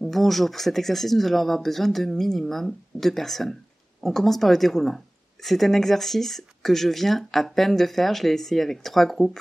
Bonjour, pour cet exercice, nous allons avoir besoin de minimum deux personnes. On commence par le déroulement. C'est un exercice que je viens à peine de faire, je l'ai essayé avec trois groupes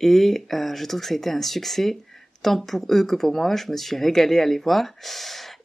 et euh, je trouve que ça a été un succès, tant pour eux que pour moi, je me suis régalée à les voir.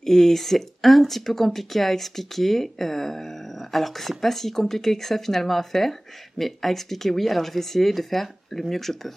Et c'est un petit peu compliqué à expliquer, euh, alors que c'est pas si compliqué que ça finalement à faire, mais à expliquer oui, alors je vais essayer de faire le mieux que je peux.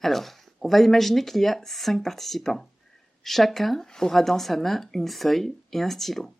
Alors, on va imaginer qu'il y a cinq participants. Chacun aura dans sa main une feuille et un stylo.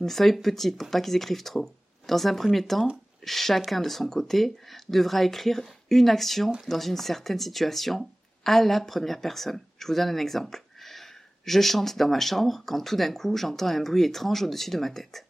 Une feuille petite pour pas qu'ils écrivent trop. Dans un premier temps, chacun de son côté devra écrire une action dans une certaine situation à la première personne. Je vous donne un exemple. Je chante dans ma chambre quand tout d'un coup j'entends un bruit étrange au-dessus de ma tête.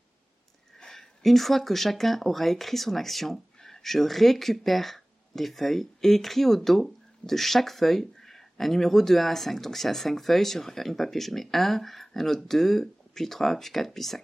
Une fois que chacun aura écrit son action, je récupère les feuilles et écris au dos de chaque feuille un numéro de 1 à 5. Donc s'il y a 5 feuilles sur une papier, je mets 1, un autre 2, puis 3, puis 4, puis 5.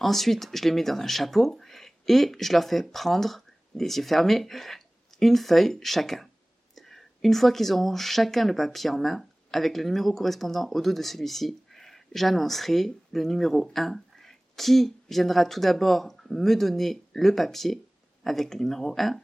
Ensuite, je les mets dans un chapeau et je leur fais prendre, les yeux fermés, une feuille chacun. Une fois qu'ils auront chacun le papier en main, avec le numéro correspondant au dos de celui-ci, j'annoncerai le numéro 1 qui viendra tout d'abord me donner le papier avec le numéro 1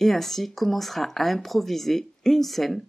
et ainsi commencera à improviser une scène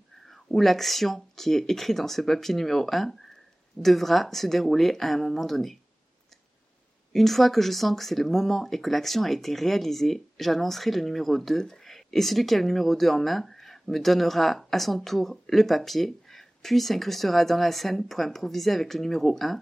où l'action qui est écrite dans ce papier numéro 1 devra se dérouler à un moment donné. Une fois que je sens que c'est le moment et que l'action a été réalisée, j'annoncerai le numéro 2 et celui qui a le numéro 2 en main me donnera à son tour le papier, puis s'incrustera dans la scène pour improviser avec le numéro 1,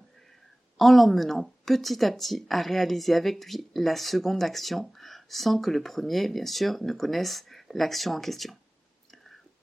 en l'emmenant petit à petit à réaliser avec lui la seconde action, sans que le premier, bien sûr, ne connaisse l'action en question.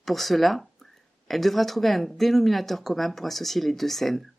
Pour cela, elle devra trouver un dénominateur commun pour associer les deux scènes.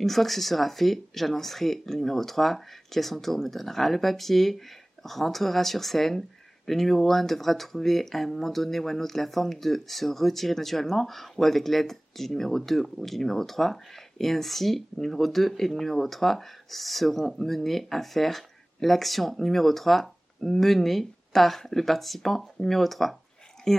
Une fois que ce sera fait, j'annoncerai le numéro 3, qui à son tour me donnera le papier, rentrera sur scène. Le numéro 1 devra trouver à un moment donné ou à un autre la forme de se retirer naturellement ou avec l'aide du numéro 2 ou du numéro 3. Et ainsi, le numéro 2 et le numéro 3 seront menés à faire l'action numéro 3 menée par le participant numéro 3. Et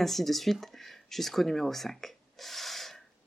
ainsi de suite jusqu'au numéro 5.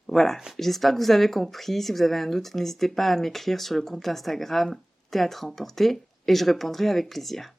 Voilà, j'espère que vous avez compris. Si vous avez un doute, n'hésitez pas à m'écrire sur le compte Instagram Théâtre Emporté et je répondrai avec plaisir.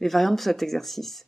Les variantes pour cet exercice.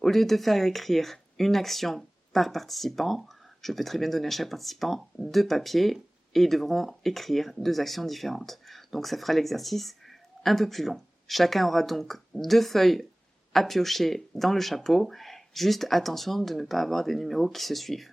Au lieu de faire écrire une action par participant, je peux très bien donner à chaque participant deux papiers et ils devront écrire deux actions différentes. Donc ça fera l'exercice un peu plus long. Chacun aura donc deux feuilles à piocher dans le chapeau Juste attention de ne pas avoir des numéros qui se suivent.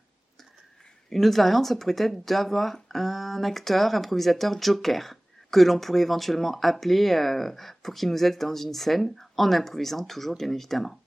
Une autre variante, ça pourrait être d'avoir un acteur, improvisateur joker, que l'on pourrait éventuellement appeler euh, pour qu'il nous aide dans une scène, en improvisant toujours, bien évidemment.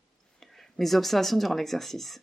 Mes observations durant l'exercice.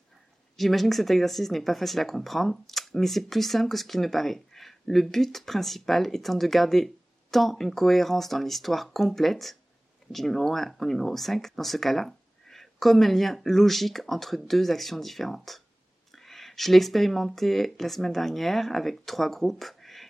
J'imagine que cet exercice n'est pas facile à comprendre, mais c'est plus simple que ce qu'il ne paraît. Le but principal étant de garder tant une cohérence dans l'histoire complète, du numéro 1 au numéro 5 dans ce cas-là, comme un lien logique entre deux actions différentes. Je l'ai expérimenté la semaine dernière avec trois groupes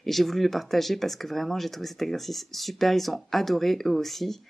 et j'ai voulu le partager parce que vraiment j'ai trouvé cet exercice super, ils ont adoré eux aussi.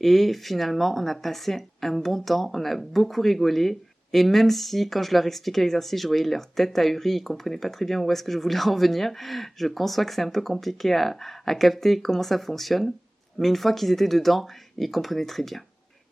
Et finalement on a passé un bon temps, on a beaucoup rigolé. Et même si quand je leur expliquais l'exercice, je voyais leur tête ahurie, ils comprenaient pas très bien où est-ce que je voulais en venir, je conçois que c'est un peu compliqué à, à capter comment ça fonctionne, mais une fois qu'ils étaient dedans, ils comprenaient très bien.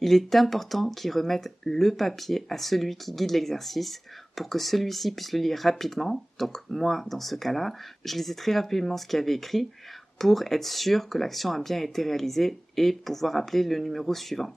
Il est important qu'ils remettent le papier à celui qui guide l'exercice pour que celui-ci puisse le lire rapidement. Donc moi, dans ce cas-là, je lisais très rapidement ce qu'il avait écrit pour être sûr que l'action a bien été réalisée et pouvoir appeler le numéro suivant.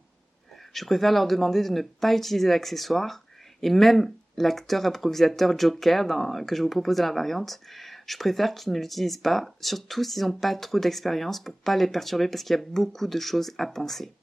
Je préfère leur demander de ne pas utiliser d'accessoires et même l'acteur improvisateur Joker que je vous propose dans la variante, je préfère qu'ils ne l'utilisent pas, surtout s'ils n'ont pas trop d'expérience pour pas les perturber parce qu'il y a beaucoup de choses à penser.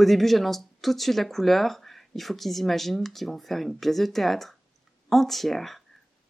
Au début, j'annonce tout de suite la couleur. Il faut qu'ils imaginent qu'ils vont faire une pièce de théâtre entière,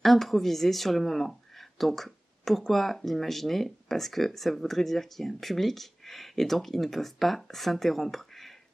improvisée sur le moment. Donc, pourquoi l'imaginer? Parce que ça voudrait dire qu'il y a un public et donc ils ne peuvent pas s'interrompre.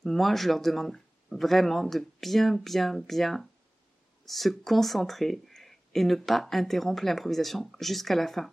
Moi, je leur demande vraiment de bien, bien, bien se concentrer et ne pas interrompre l'improvisation jusqu'à la fin.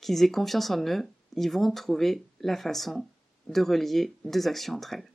Qu'ils aient confiance en eux, ils vont trouver la façon de relier deux actions entre elles.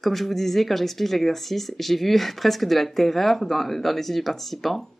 Comme je vous disais, quand j'explique l'exercice, j'ai vu presque de la terreur dans, les yeux du participant,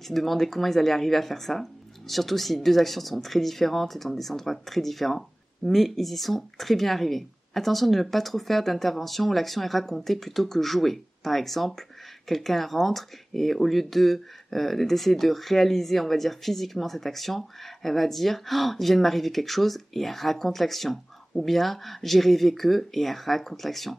qui se demandaient comment ils allaient arriver à faire ça, surtout si deux actions sont très différentes et dans des endroits très différents, mais ils y sont très bien arrivés. Attention de ne pas trop faire d'intervention où l'action est racontée plutôt que jouée. Par exemple, quelqu'un rentre et au lieu de euh, d'essayer de réaliser, on va dire physiquement cette action, elle va dire oh, il vient de m'arriver quelque chose et elle raconte l'action. Ou bien j'ai rêvé que et elle raconte l'action.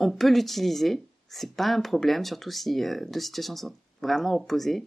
On peut l'utiliser, c'est pas un problème, surtout si euh, deux situations sont vraiment opposées.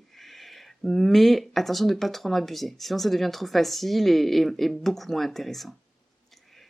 Mais attention de ne pas trop en abuser, sinon ça devient trop facile et, et beaucoup moins intéressant.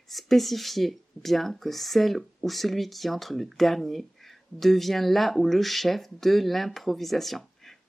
Spécifiez bien que celle ou celui qui entre le dernier devient là où le chef de l'improvisation.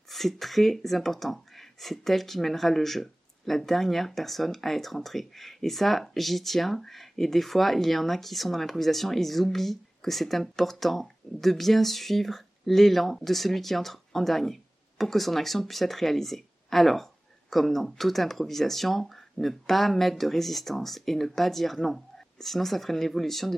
C'est très important. C'est elle qui mènera le jeu. La dernière personne à être entrée. Et ça, j'y tiens. Et des fois, il y en a qui sont dans l'improvisation, ils oublient que c'est important de bien suivre l'élan de celui qui entre en dernier pour que son action puisse être réalisée. Alors, comme dans toute improvisation, ne pas mettre de résistance et ne pas dire non. Sinon, ça freine l'évolution de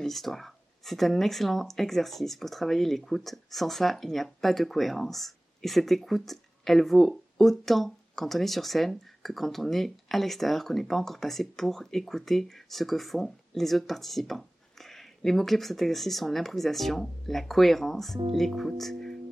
l'histoire. C'est un excellent exercice pour travailler l'écoute. Sans ça, il n'y a pas de cohérence. Et cette écoute, elle vaut autant quand on est sur scène que quand on est à l'extérieur, qu'on n'est pas encore passé pour écouter ce que font les autres participants. Les mots-clés pour cet exercice sont l'improvisation, la cohérence, l'écoute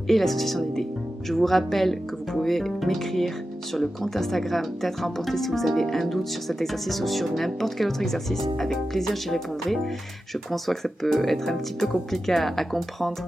et l'association d'idées. Je vous rappelle que vous pouvez m'écrire sur le compte Instagram Théâtre Emporté si vous avez un doute sur cet exercice ou sur n'importe quel autre exercice. Avec plaisir, j'y répondrai. Je conçois que ça peut être un petit peu compliqué à, à comprendre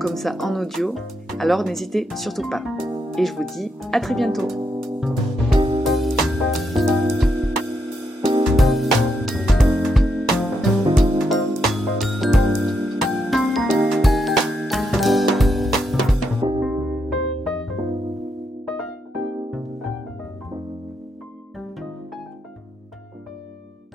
comme ça en audio. Alors n'hésitez surtout pas. Et je vous dis à très bientôt.